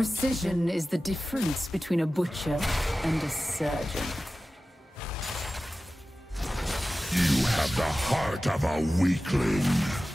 Precision is the difference between a butcher and a surgeon. You have the heart of a weakling.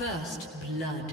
First blood.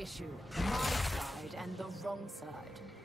Issue. My side and the wrong side.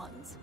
Ones.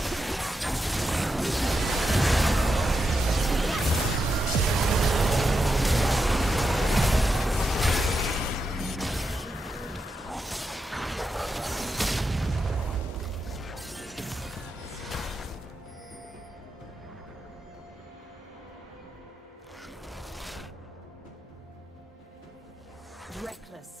Reckless.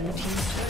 Blue team's turret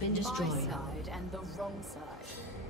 been destroyed. My side and the wrong side.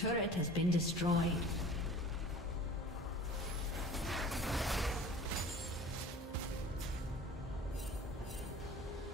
turret has been destroyed.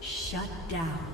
Shut down.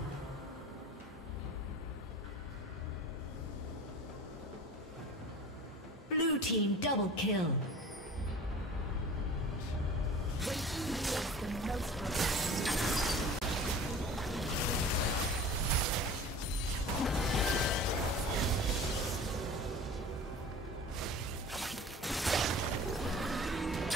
Blue team double kill.